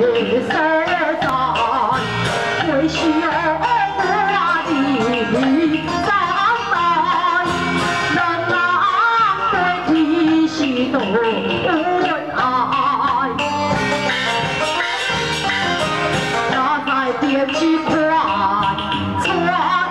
夜色在为雪娥的衣衫白在穿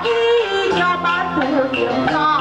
衣要办不另外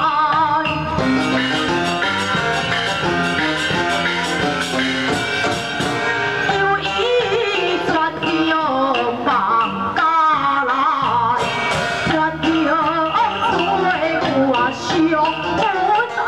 兄不在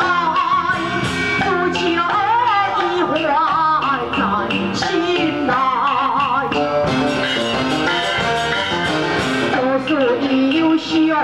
不求一坏在心内若是有